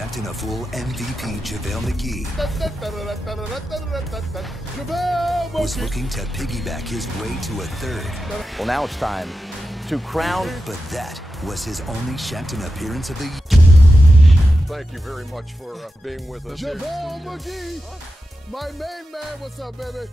Shaqtin' a Fool MVP JaVale McGee JaVale was looking to piggyback his way to a third, Well, now it's time to crown. but that was his only Shaqtin' appearance of the year. Thank you very much for uh, being with us. here. JaVale McGee. My main man, what's up, baby?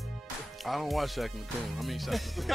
I don't watch Shaq and the Coon. I mean Shaq and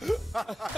the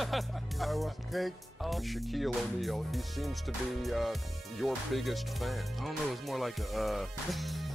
Coon. I want cake. Shaquille O'Neal, he seems to be uh, your biggest fan. I don't know. It's more like a uh,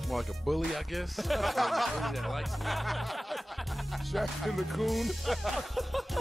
more like a bully, I guess. Bully that likes me. Shaq and the Coon.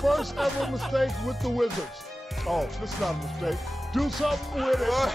First ever mistake with the Wizards. Oh, this is not a mistake. Do something with it.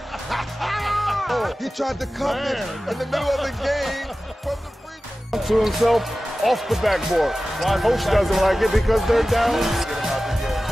Oh, he tried to come in in the middle of the game from the free throw. to himself off the backboard. Coach doesn't like it because they're down.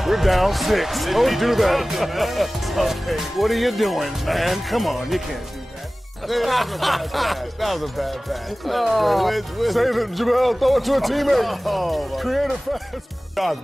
We're down six. Don't do that. okay, what are you doing, man? Come on, you can't do that. that was a bad pass. That was a bad pass. Oh. Save it, Jamel. Throw it to a teammate. Oh, Create a fast.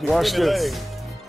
Watch this.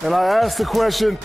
And I asked the question,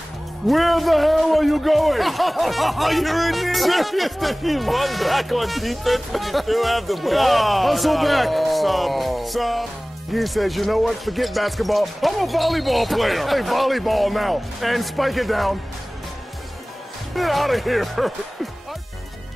where the hell are you going? You're in serious that he run back on defense when you still have the ball. Hustle back. Oh, Sub. Sub. He says, you know what? Forget basketball. I'm a volleyball player. I Play volleyball now. And spike it down. Get out of here.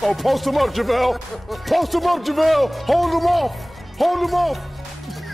Oh, post him up, JaVale. Post him up, JaVale. Hold him off. Hold him off.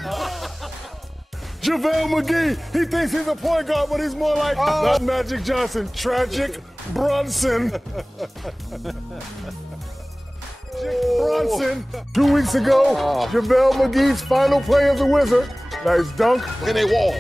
JaVale McGee, he thinks he's a point guard, but he's more like oh. not Magic Johnson, Tragic Brunson. Brunson. Two weeks ago, JaVale McGee's final play as a Wizard. Nice dunk. In a wall.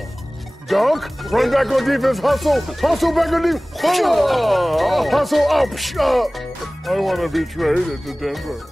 Dunk. Run back on defense. Hustle. Hustle back on defense. Oh. Hustle up. Up. Uh. I want to be traded to Denver.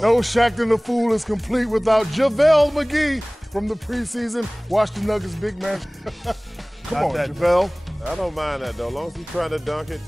No Shaqtin' a Fool is complete without JaVale McGee from the preseason. Watch the Nuggets big man. Come on, that- JaVale. I don't mind that though. As long as he's trying to dunk it.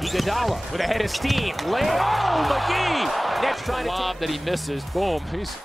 Iguodala with a head of steam. Lay oh, McGee. Next trying to lob that he misses. Boom. He's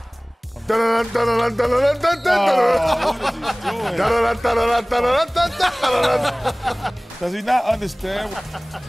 Does he not understand?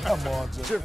Come on, Jim.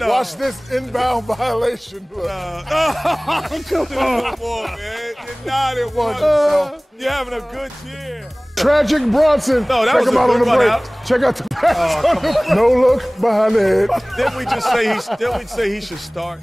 Watch this inbound violation. Look. Come on, man. You're not in one. Uh, You're having a good year. Tragic Bronson. No, that Check was him a out good on the run break. out. Check out the pass. no look behind the head. Didn't we just say he? Didn't we say he should start?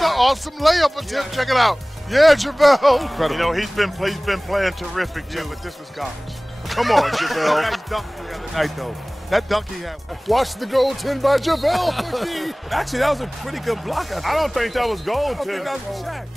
Awesome layup attempt. Check it out. Yeah, JaVale. You know, he's been he's been playing terrific too, but this was garbage. Come on, JaVale. Nice dunk the other night, though. That dunk he had. Watch the gold goaltend by JaVale McGee. Actually, that was a pretty good block. I. I don't think that was gold, I think Tim. that was Shaq.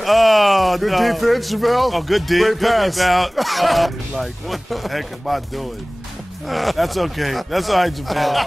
Oh, Good no. defense, JaVale. Oh, good deep. Great pass. rebound. Uh, like, what the heck am I doing? That's okay. That's all right, Japan.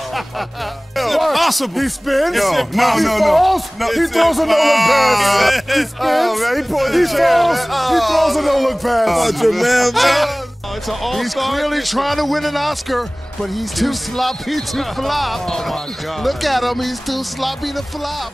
Oh, impossible. He spins. Yo, no, he no, no. falls. No, he it's throws a it. no-look pass. Oh, He spins. Oh, man, he pulled he his falls. man. He throws a no-look oh, pass. Japan, man. Oh, it's an all He's clearly trying to win an Oscar, but he's too sloppy to flop. Oh, my God. Look at him, he's too sloppy to flop.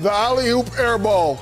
The alley oop air ball.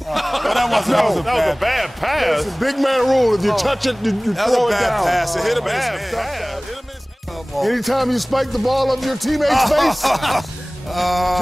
No, that wasn't. That was a That was bad a bad pass. It's a big man rule. If you touch it, you, you That throw was it a bad down. pass. It hit him in his Bad pass. Hit him in his hand. Anytime you spike the ball up your teammate's face, uh,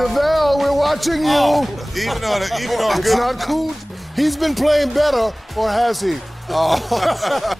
JaVale, we're watching you. Oh, even on a, even on It's good. not cool. He's been playing better, or has he? Oh,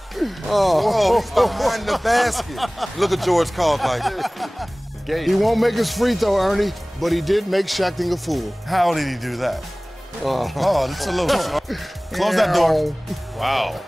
oh, he's behind the basket. Look at George Karl like. He won't make his free throw, Ernie, but he did make Shaqtin' a fool. How did he do that? Oh, oh, that's a little. Close that door. Wow.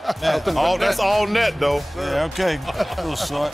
All, that's all net though. Yeah, okay. A little short.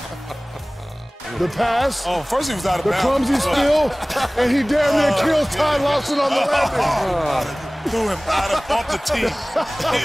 The pass, Oh, first he was out of the bounds. clumsy spill, and he damn near oh, kills Ty Lawson on the oh, landing. Threw him out of off the team.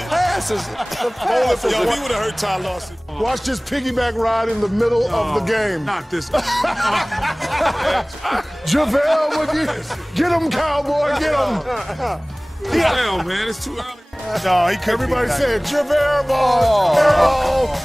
Passes. Yo, he would have hurt Ty Lawson. Watch this piggyback ride in the middle of the game. Not this. JaVale McGee, get him, cowboy, get him. Hell, man, it's too early. No, he couldn't. Everybody be back. say it, JaVale ball, JaVale ball.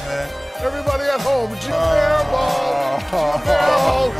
Everybody at home, JaVale ball, JaVale ball,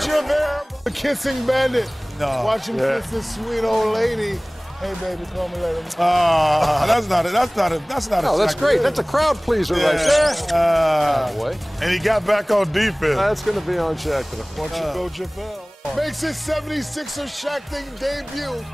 JaVale ball. The kissing bandit. No. Watch him kiss this sweet old lady. Hey, baby, call me later. Ah, that's not it. That's not it. That's not Oh, a. that's great. That's a crowd pleaser right there. Uh, Boy, And he got back on defense. that's going to be on Shaq. Watch you go, JaVale. Makes his 76er Shaqtin' debut.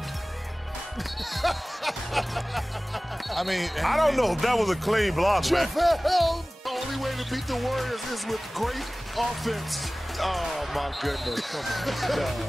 I mean, I don't know if that was a clean block, man. JaVale. The only way to beat the Warriors is with great offense. Oh, my goodness. Come on.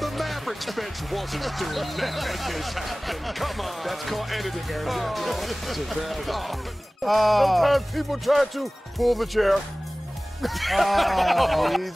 The Mavericks bench wasn't doing that. Make this happen. Come on. That's called editing, Aaron. Sometimes people try to pull the chair.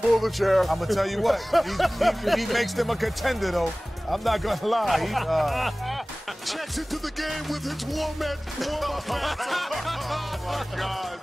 pull the chair. I'm gonna tell you what. He, he, he makes them a contender, though. I'm not gonna lie. He, uh, Checks into the game with his warm at warm Oh, my God.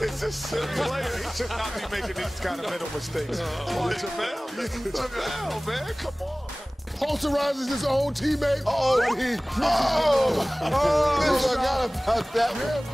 It's a silly player. He should not be making these kind of mental mistakes. Oh, JaVale. JaVale, man. Come on. Posterizes oh, his own teammate. Oh, he. Oh, oh, I forgot about that.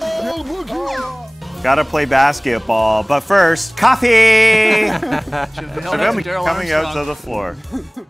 Oh, Boogie. Gotta play basketball, but first, coffee! JaVale Daryl coming out to the floor.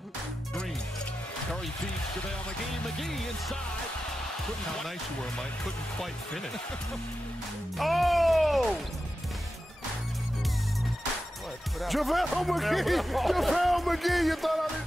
quite finish. Oh! JaVale McGee. JaVale McGee. You thought I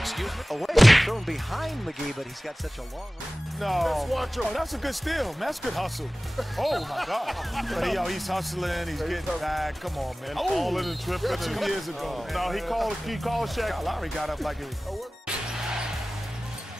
Excuse me. Away. Thrown behind McGee, but he's got such a long. no. watch him. Oh, that's a good steal. Man, that's good hustle. Oh my God. But yo, he's hustling. He's getting back. Come on, man. Oh. All in the tripping. Two years ago. No, he called, he called Shaq. Kyle Lowry got up like it was. Oh,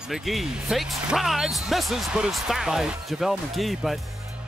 McGee fakes, drives, misses, but is fouled. by fouled. JaVale McGee, but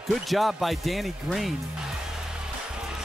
good job by Danny Green.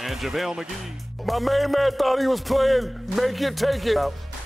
And JaVale McGee. My main man thought he was playing Make It, Take It.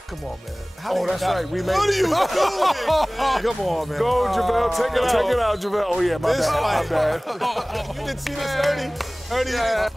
Come on, man. Oh, that's right. We made What are it. you doing? Come on, man. Go, JaVale. Take it out. Take it out, JaVale. Oh, yeah, my This bad. fight. My bad. You didn't see this, Ernie? Ernie, Yeah.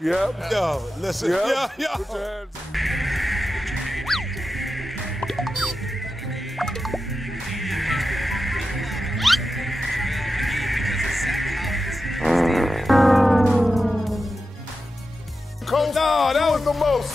Yep. yo, listen. Yep. Yeah, yeah.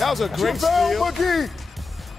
That was a great JaVale steal. McGee.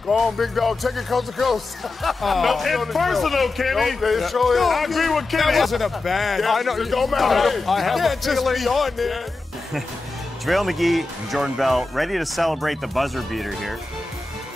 Go on, big dog. Take it coast to coast. Oh. No, it's personal, Kenny. Nope, they show it. I agree with Kenny. That wasn't a bad. I know. It don't matter. I have can't just be on there. JaVale McGee and Jordan Bell ready to celebrate the buzzer beater here.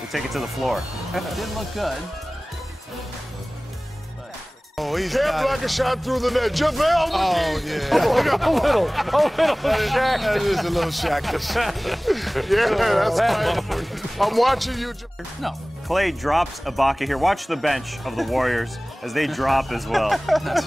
We take it to the floor. It Didn't look good. Oh, he's Can't not. block a shot through the net. JaVale oh, McGee. Oh, yeah. a little. A little Shaq. That is a little shack. Yeah, that's oh, right. I'm watching you. No. Clay drops Ibaka here. Watch the bench of the Warriors as they drop as well. That's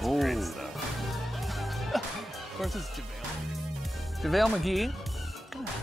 great stuff. Of course, it's JaVale. JaVale McGee,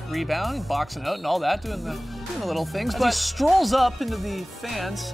rebound, boxing out, and all that, doing the doing the little things. but he strolls up into the fans,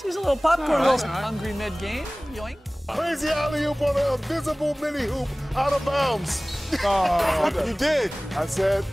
sees a little popcorn, a little hungry mid game. Yoink. Crazy alley oop on a invisible mini hoop out of bounds. Oh, you did. I said,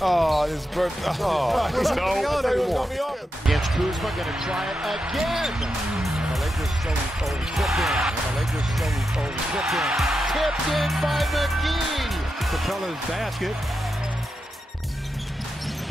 Oh, his birthday. Oh, he's no, anymore. Against Kuzma, going to try it again. And the Lakers so oh, tipped in. And the Lakers so oh, tipped in. Tipped in by McGee. Capela's basket.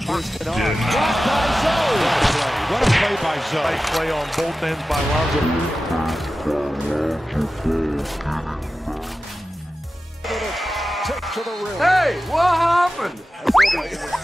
First it on. Blocked by Zoe. What a play by Zoe. Nice play on both ends by Lonzo. Tip to. Hey, what happened?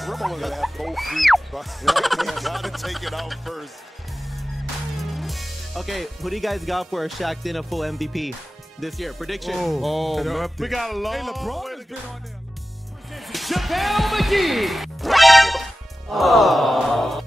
Dribbling it at both feet. He's got to take it out first. Okay, who do you guys got for a Shaqtin' a Fool MVP this year? Prediction. oh, oh man. We got a long Hey, way LeBron to has been on there. JaVale McGee. Well,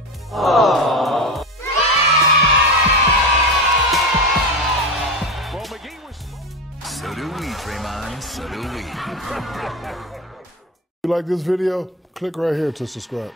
You like this video? Click right here to subscribe.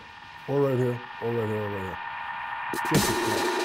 Or right here. Or right here. Or right here.